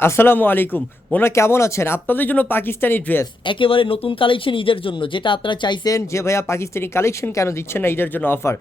আসসালামু আলাইকুম। ওনারা কেমন আছেন? আপনাদের জন্য পাকিস্তানি ড্রেস একেবারে নতুন কালেকশন ঈদের জন্য যেটা আপনারা চাইছেন যে ভাইয়া পাকিস্তানি কালেকশন কেন দিচ্ছেন না ঈদের জন্য অফার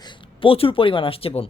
প্রচুর পরিমাণ আসছে বোন।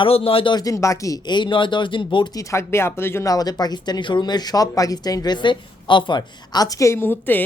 আরও নয় দশ দিন বাকি। এই নয় দশ দিন ভর্তি থাকবে আপনাদের জন্য আমাদের পাকিস্তানি শোরুমের সব পাকিস্তানি ড্রেসে অফার আজকে এই মুহূর্তে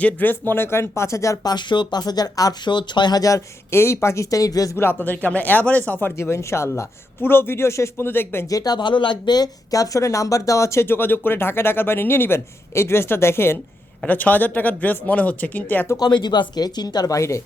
যে ড্রেস মনে করেন পাঁচ হাজার পাঁচশো, পাঁচ হাজার আটশো, ছয় হাজার, এই পাকিস্তানি ড্রেসগুলো আপনাদেরকে আমরা অ্যাভারেজ অফার দেবো ইনশাআল্লাহ। পুরো ভিডিও শেষ পর্যন্ত দেখবেন। যেটা ভালো লাগবে ক্যাপশনে নাম্বার দেওয়া আছে, যোগাযোগ করে ঢাকা ঢাকার বাইরে নিয়ে নেবেন। এই ড্রেসটা দেখেন একটা ছ হাজার টাকার ড্রেস মনে হচ্ছে, কিন্তু এত কমে দিব আজকে চিন্তার বাইরে।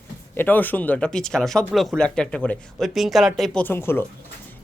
এটাও সুন্দর, এটা পিচ কালার সবগুলো খুলো একটা একটা করে। ওই পিঙ্ক কালারটাই প্রথম খুলো।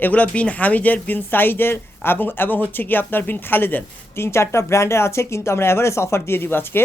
এগুলো বিন হামিদের, বিন সাইদের এবং এবং হচ্ছে কি আপনার বিন খালেদের। তিন চারটা ব্র্যান্ডের আছে কিন্তু আমরা অ্যাভারেজ অফার দিয়ে দিব আজকে।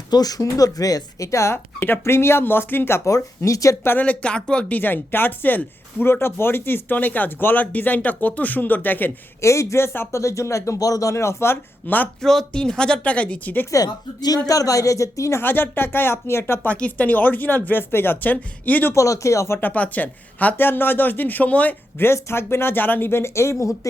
এত সুন্দর ড্রেস এটা এটা প্রিমিয়াম মসলিন কাপড় নিচের প্যানেলে কাটওয়ার্ক ডিজাইন টার্সেল পুরোটা বডিতে স্টোনে কাজ গলার ডিজাইনটা কত সুন্দর দেখেন। এই ড্রেস আপনাদের জন্য একদম বড় ধরনের অফার মাত্র তিন হাজার টাকায় দিচ্ছি দেখছেন? মাত্র 3,000 চিন্তার বাইরে যে তিন হাজার টাকায় আপনি একটা পাকিস্তানি অরিজিনাল ড্রেস পেয়ে যাচ্ছেন ঈদ উপলক্ষে এই অফারটা পাচ্ছেন। হাতে আর নয় দশ দিন সময় ড্রেস থাকবে না যারা নেবেন এই মুহূর্তে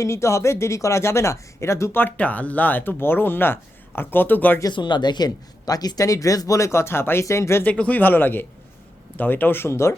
নিতে হবে। দেরি করা যাবে না। এটা দুপাট্টা আল্লাহ এত বড় না আর কত গর্জেস না দেখেন। পাকিস্তানি ড্রেস বলে কথা পাকিস্তানি ড্রেস দেখতে খুবই ভালো লাগে। দাও এটাও সুন্দর।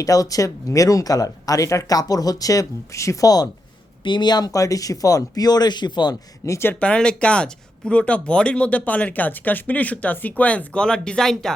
এটা হচ্ছে মেরুন কালার আর এটার কাপড় হচ্ছে শিফন প্রিমিয়াম কোয়ালিটির শিফন পিওরের শিফন। নিচের প্যানেলের কাজ পুরোটা বডির মধ্যে পালের কাজ কাশ্মীরি সুতা সিকোয়েন্স গলার ডিজাইনটা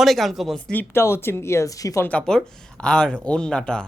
অনেক আনকমন স্লিপটাও হচ্ছে ইয়ে, শিফন কাপড়। আর ওন্নাটা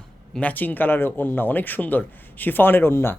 ম্যাচিং কালারের ওন্না অনেক সুন্দর শিফনের ওন্না।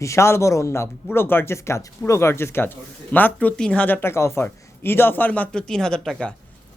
বিশাল বড় ওন্না পুরো গর্জেস কাজ, পুরো গর্জেস কাজ। মাত্র তিন হাজার টাকা অফার ঈদ অফার মাত্র তিন হাজার টাকা।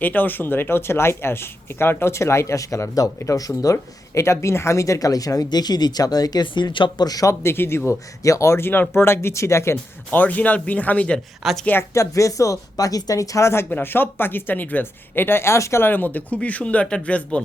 এটাও সুন্দর, এটা হচ্ছে লাইট অ্যাশ এই কালারটা হচ্ছে লাইট অ্যাশ কালার দাও, এটাও সুন্দর। এটা বিন হামিদের কালেকশন আমি দেখিয়ে দিচ্ছি, আপনাদেরকে সিল ছপ্পর সব দেখিয়ে দিব। যে অরিজিনাল প্রোডাক্ট দিচ্ছি, দেখেন অরিজিনাল বিন হামিদের। আজকে একটা ড্রেসও পাকিস্তানি ছাড়া থাকবে না, সব পাকিস্তানি ড্রেস এটা অ্যাশ কালারের মধ্যে খুবই সুন্দর একটা ড্রেস বোন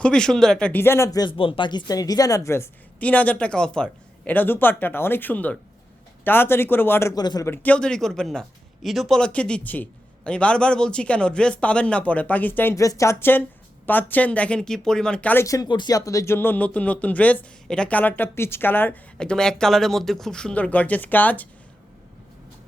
খুবই সুন্দর একটা ডিজাইনার ড্রেস বোন পাকিস্তানি ডিজাইনার ড্রেস তিন হাজার টাকা অফার এটা দুপাট্টাটা, অনেক সুন্দর। তাড়াতাড়ি করে অর্ডার করে ফেলবেন, কেউ দেরি করবেন না। ঈদ উপলক্ষে দিচ্ছি। আমি বারবার বলছি কেন ড্রেস পাবেন না পরে। পাকিস্তানি ড্রেস চাচ্ছেন, পাচ্ছেন, দেখেন কি পরিমাণ কালেকশন করছি আপনাদের জন্য, নতুন নতুন ড্রেস এটা কালারটা পিচ কালার একদম এক কালারের মধ্যে খুব সুন্দর গর্জেস কাজ।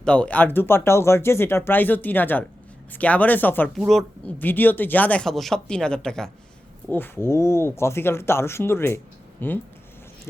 দাও, আর দুপাট্টাও গর্জেস এটার প্রাইসও তিন হাজার। আজকে অ্যাভারেজ অফার পুরো ভিডিওতে যা দেখাবো, সব তিন হাজার টাকা। ওহ কফি কালারটা তো আরও সুন্দর রে। হুম?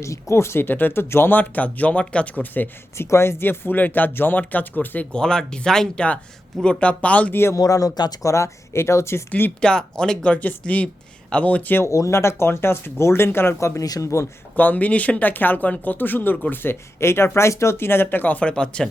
কি করছে এটা? এটা তো জমাট কাজ জমাট কাজ করছে। সিকোয়েন্স দিয়ে ফুলের কাজ জমাট কাজ করছে। গলার ডিজাইনটা পুরোটা পাল দিয়ে মোড়ানো কাজ করা। এটা হচ্ছে স্লিপটা অনেক গর্জে স্লিপ। এবং হচ্ছে অন্যটা কন্ট্রাস্ট গোল্ডেন কালার কম্বিনেশন বোন। কম্বিনেশনটা খেয়াল করেন কত সুন্দর করছে। এইটার প্রাইসটাও তিন হাজার টাকা অফারে পাচ্ছেন।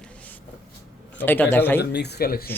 এটা দেখাই।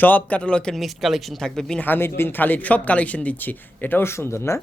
সব ক্যাটালগের মিক্সড কালেকশন থাকবে। বিন হামিদ বিন খালিদ সব কালেকশন দিচ্ছি। এটাও সুন্দর না?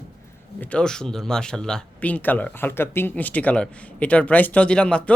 এটাও সুন্দর মাশাল্লাহ পিঙ্ক কালার হালকা পিঙ্ক মিষ্টি কালার এটার প্রাইসটাও দিলাম মাত্র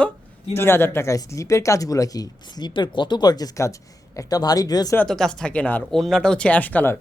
তিন হাজার টাকায়। স্লিপের কাজগুলো কি? স্লিপের কত গর্জেস কাজ। একটা ভারী ড্রেসের এত কাজ থাকে না আর অন্যটা হচ্ছে অ্যাশ কালার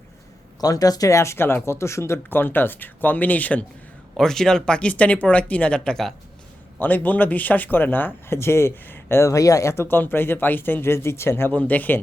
কন্ট্রাস্টের অ্যাশ কালার কত সুন্দর contrast combination original Pakistani product তিন হাজার টাকা। অনেক বোনরা বিশ্বাস করে না যে ভাইয়া এত কম প্রাইসে পাকিস্তানি ড্রেস দিচ্ছেন। হ্যাঁ বোন দেখেন।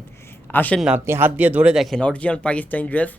আসেন না আপনি হাত দিয়ে ধরে দেখেন। অরিজিনাল পাকিস্তানি ড্রেস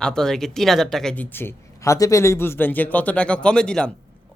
আপনাদেরকে তিন হাজার টাকায় দিচ্ছি। হাতে পেলেই বুঝবেন যে কত টাকা কমে দিলাম।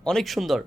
অনেক সুন্দর।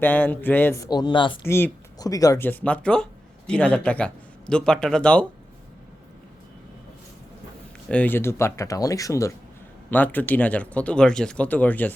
প্যান্ট, ড্রেস, ওড়না, স্লিপ, খুবই গর্জিয়াস মাত্র তিন হাজার টাকা। দুপাট্টাটা দাও। এই যে দুপাট্টাটা, অনেক সুন্দর। মাত্র তিন হাজার। কত গর্জিয়াস কত গর্জিয়াস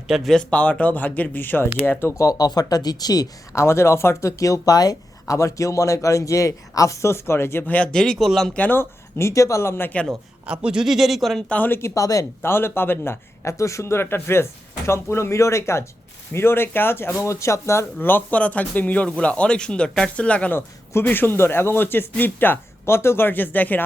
একটা ড্রেস পাওয়াটাও ভাগ্যের বিষয় যে এত অফারটা দিচ্ছি। আমাদের অফার তো কেউ পায়। আবার কেউ মনে করেন যে আফসোস করে যে, ভাইয়া দেরি করলাম কেন? নিতে পারলাম না কেন? আপু যদি দেরি করেন, তাহলে কি পাবেন? তাহলে পাবেন না। এত সুন্দর একটা ড্রেস সম্পূর্ণ মিররে কাজ। মিররে কাজ এবং হচ্ছে আপনার লক করা থাকবে মিররগুলা অনেক সুন্দর, টার্সেল লাগানো, খুবই সুন্দর এবং হচ্ছে স্লিপটা কত গর্জেস দেখেন।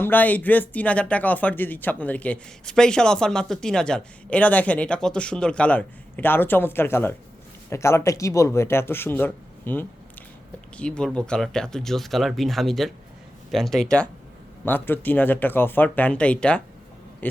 আমরা এই ড্রেস তিন হাজার টাকা অফার দিয়ে দিচ্ছি আপনাদেরকে। স্পেশাল অফার মাত্র তিন হাজার। এটা দেখেন, এটা কত সুন্দর কালার এটা আরও চমৎকার কালার এটা কালারটা কি বলব? এটা এত সুন্দর, হুম? কি বলব কালারটা এত জোস কালার বিন হামিদের। প্যান্টটা এটা। মাত্র তিন হাজার টাকা অফার প্যান্টটা এটা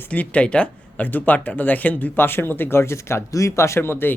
স্লিপটা এটা আর দুপাট্টাটা দেখেন দুই পাশের মধ্যে গর্জেস কাজ দুই পাশের মধ্যে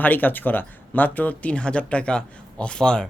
ভারী কাজ করা মাত্র তিন হাজার টাকা অফার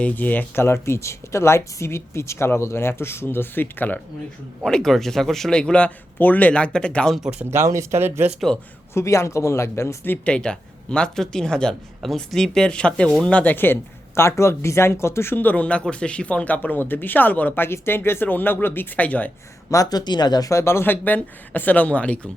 এই যে এক কালার পিচ এটা লাইট সিবিট পিচ কালার বলতে পারেন এত সুন্দর সুইট কালার অনেক সুন্দর। অনেক গর্জেস আসলে এগুলা পরলে লাগবে একটা গাউন পরছেন। গাউন স্টাইলের ড্রেসটাও খুবই আনকমন লাগবে এবং স্লিপটা এটা মাত্র তিন হাজার। এবং স্লিপের সাথে ওড়না দেখেন কাটওয়ার্ক ডিজাইন কত সুন্দর ওন্না করছে শিফন কাপড়ের মধ্যে। বিশাল বড়। পাকিস্তানি ড্রেসের ওন্নাগুলো বিগ সাইজ হয়। মাত্র তিন হাজার। সবাই ভালো থাকবেন। আসসালামু আলাইকুম।